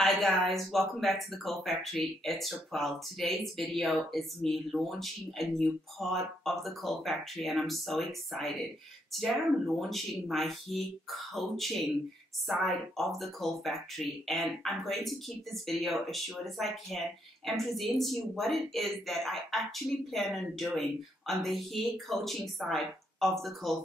Hi guys, welcome back to the Curl Factory. It's Racquel. Today's video is me launching a new part of the Curl Factory and I'm so excited. Today I'm launching my hair coaching side of the Curl Factory and I'm going to keep this video as short as I can and present to you what it is that I actually plan on doing on the hair coaching side of the Curl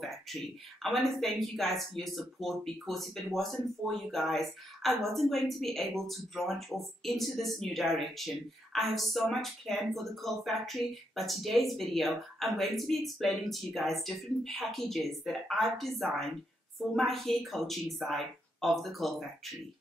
Factory. I want to thank you guys for your support because if it wasn't for you guys, I wasn't going to be able to branch off into this new direction. I have so much planned for the Curl Factory, but today's video, I'm going to be explaining to you guys different packages that I've designed for my hair coaching side of the Curl Factory.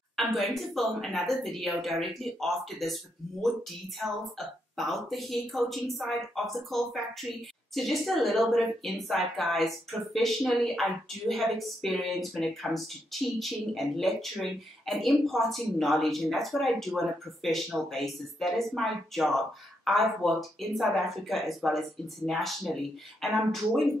I'm going to film another video directly after this with more details about the hair coaching side of the Curl Factory so just a little bit of insight, guys. Professionally, I do have experience when it comes to teaching and lecturing and imparting knowledge, and that's what I do on a professional basis. That is my job. I've worked in South Africa as well as internationally, and I'm drawing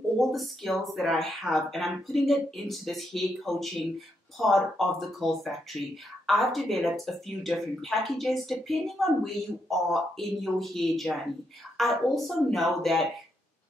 all the skills that I have and I'm putting it into this hair coaching part of the Curl Factory. I've developed a few different packages depending on where you are in your hair journey. I also know that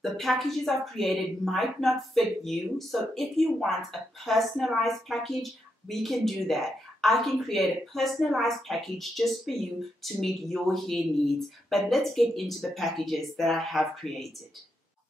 the packages I've created might not fit you. So if you want a personalized package, we can do that. I can create a personalized package just for you to meet your hair needs. But let's get into the packages that I have created.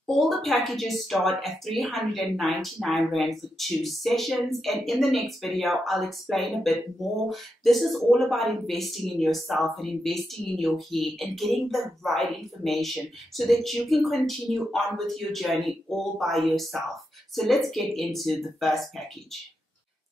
All the packages start at 399 Rand for two sessions and in the next video I'll explain a bit more. This is all about investing in yourself and investing in your hair and getting the right information so that you can continue on with your journey all by yourself. So let's get into the first package.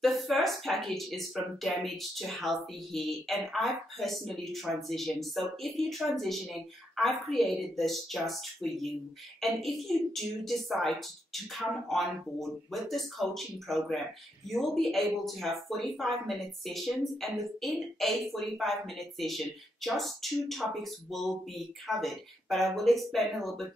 The first package is from damaged to healthy hair, and I've personally transitioned. So if you're transitioning, I've created this just for you. And if you do decide to come on board with this coaching program, you'll be able to have 45 minute sessions, and within a 45 minute session, just two topics will be covered. But I will explain a little bit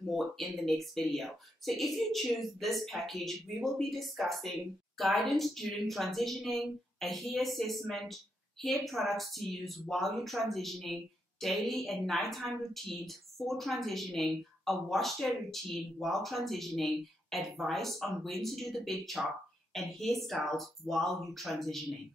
more in the next video. So if you choose this package, we will be discussing guidance during transitioning, a hair assessment, hair products to use while you're transitioning, daily and nighttime routines for transitioning, a wash day routine while transitioning, advice on when to do the big chop, and hairstyles while you're transitioning.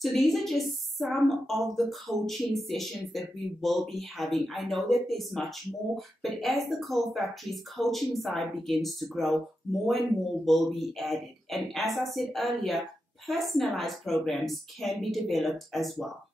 So these are just some of the coaching sessions that we will be having. I know that there's much more, but as the Curl Factory's coaching side begins to grow, more and more will be added. And as I said earlier, personalized programs can be developed as well.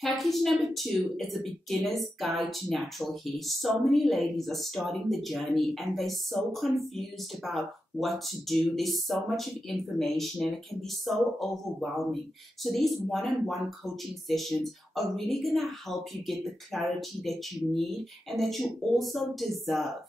Package number two is a beginner's guide to natural hair. So many ladies are starting the journey and they're so confused about what to do. There's so much of information and it can be so overwhelming. So these one-on-one coaching sessions are really going to help you get the clarity that you need and that you also deserve.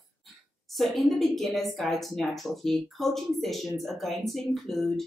So in the beginner's guide to natural hair, coaching sessions are going to include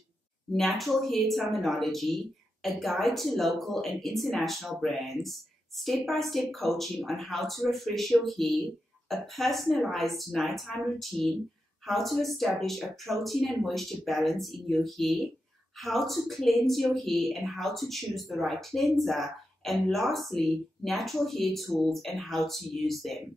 natural hair terminology, a guide to local and international brands, step-by-step coaching on how to refresh your hair, a personalized nighttime routine, how to establish a protein and moisture balance in your hair, how to cleanse your hair and how to choose the right cleanser, and lastly, natural hair tools and how to use them.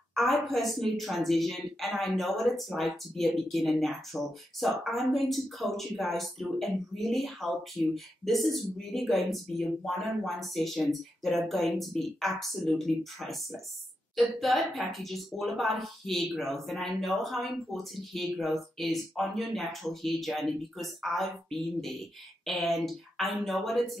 I personally transitioned and I know what it's like to be a beginner natural. So I'm going to coach you guys through and really help you. This is really going to be one-on-one sessions that are going to be absolutely priceless. The third package is all about hair growth, and I know how important hair growth is on your natural hair journey because I've been there and I know what it's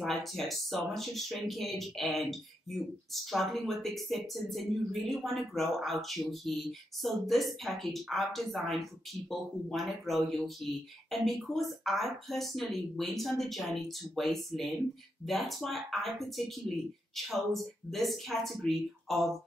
like to have so much of shrinkage and you struggling with acceptance and you really want to grow out your hair. So this package I've designed for people who want to grow your hair. And because I personally went on the journey to waist length, that's why I particularly chose this category of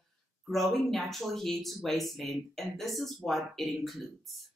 growing natural hair to waist length, and this is what it includes.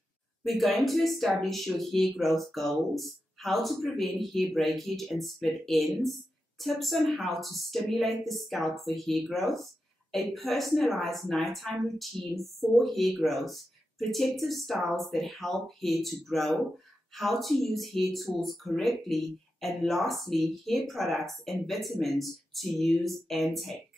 We're going to establish your hair growth goals, how to prevent hair breakage and split ends, tips on how to stimulate the scalp for hair growth, a personalized nighttime routine for hair growth, protective styles that help hair to grow, how to use hair tools correctly, and lastly, hair products and vitamins to use and take.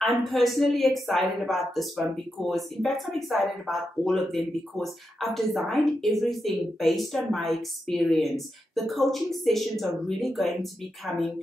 I'm personally excited about this one because, in fact, I'm excited about all of them because I've designed everything based on my experience. The coaching sessions are really going to be coming,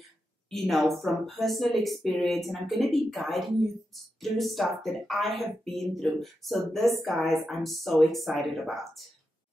you know, from personal experience, and I'm going to be guiding you through stuff that I have been through. So, this, guys, I'm so excited about.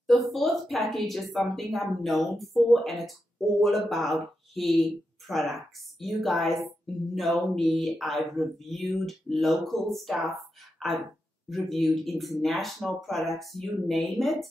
The fourth package is something I'm known for, and it's all about hair products. You guys know me. I've reviewed local stuff. I've reviewed international products, you name it.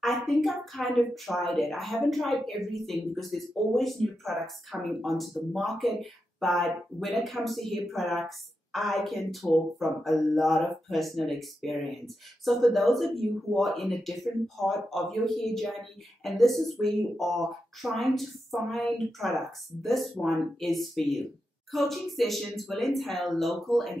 I think I've kind of tried it. I haven't tried everything because there's always new products coming onto the market. But when it comes to hair products, I can talk from a lot of personal experience. So, for those of you who are in a different part of your hair journey, and this is where you are trying to find products, this one is for you. Coaching sessions will entail local and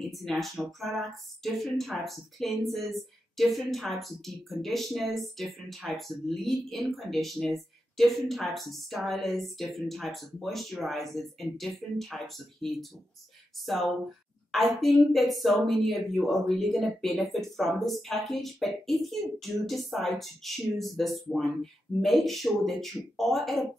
international products, different types of cleansers, different types of deep conditioners, different types of leave in conditioners, different types of stylers, different types of moisturizers, and different types of hair tools. So I think that so many of you are really going to benefit from this package. But if you do decide to choose this one, make sure that you are at a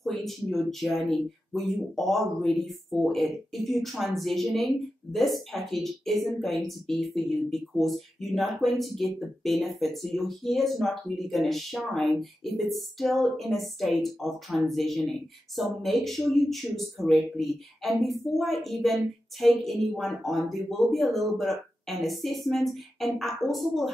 point in your journey where you are ready for it. If you're transitioning, this package isn't going to be for you because you're not going to get the benefits. So your hair is not really going to shine if it's still in a state of transitioning. So make sure you choose correctly. And before I even take anyone on, there will be a little bit of an assessment and I also will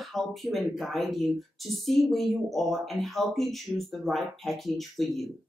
help you and guide you to see where you are and help you choose the right package for you.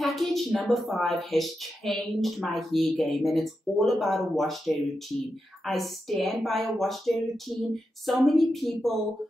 Package number five has changed my hair game and it's all about a wash day routine. I stand by a wash day routine. So many people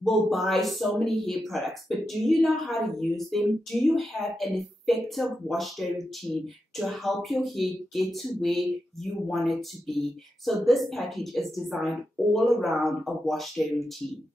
will buy so many hair products, but do you know how to use them? Do you have an effective wash day routine to help your hair get to where you want it to be? So this package is designed all around a wash day routine.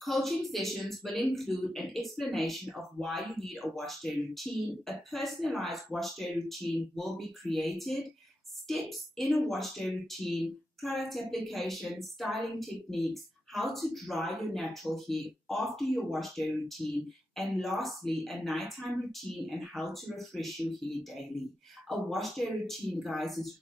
Coaching sessions will include an explanation of why you need a wash day routine. A personalized wash day routine will be created. Steps in a wash day routine, product application, styling techniques, how to dry your natural hair after your wash day routine, and lastly, a nighttime routine and how to refresh your hair daily. A wash day routine, guys, is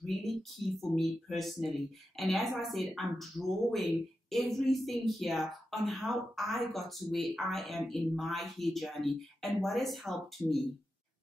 really key for me personally. And as I said, I'm drawing everything here on how I got to where I am in my hair journey and what has helped me.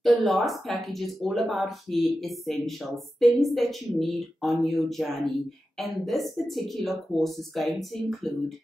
The last package is all about hair essentials, things that you need on your journey. And this particular course is going to include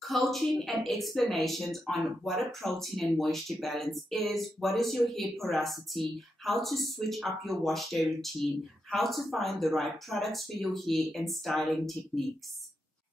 coaching and explanations on what a protein and moisture balance is, what is your hair porosity, how to switch up your wash day routine, how to find the right products for your hair, and styling techniques.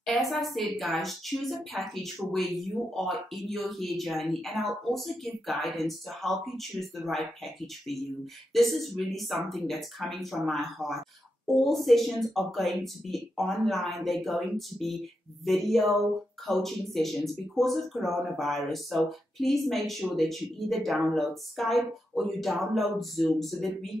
As I said, guys, choose a package for where you are in your hair journey, and I'll also give guidance to help you choose the right package for you. This is really something that's coming from my heart all sessions are going to be online. They're going to be video coaching sessions because of coronavirus. So please make sure that you either download Skype or you download Zoom so that we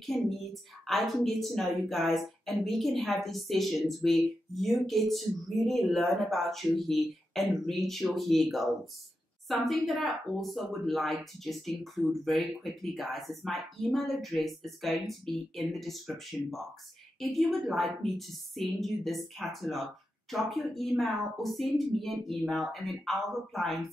can meet. I can get to know you guys and we can have these sessions where you get to really learn about your hair and reach your hair goals. Something that I also would like to just include very quickly, guys, is my email address is going to be in the description box. If you would like me to send you this catalog, drop your email or send me an email and then I'll reply and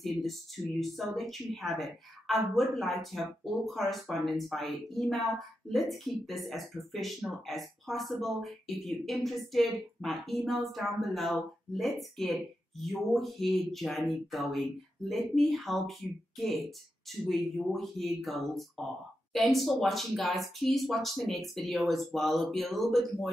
send this to you so that you have it. I would like to have all correspondence via email. Let's keep this as professional as possible. If you're interested, my email's down below. Let's get your hair journey going. Let me help you get to where your hair goals are. Thanks for watching guys. Please watch the next video as well. It'll be a little bit more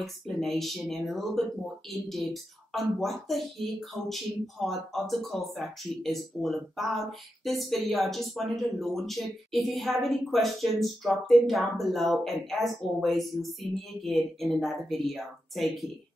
explanation and a little bit more in-depth on what the hair coaching part of the Curl Factory is all about. This video, I just wanted to launch it. If you have any questions, drop them down below. And as always, you'll see me again in another video. Take care.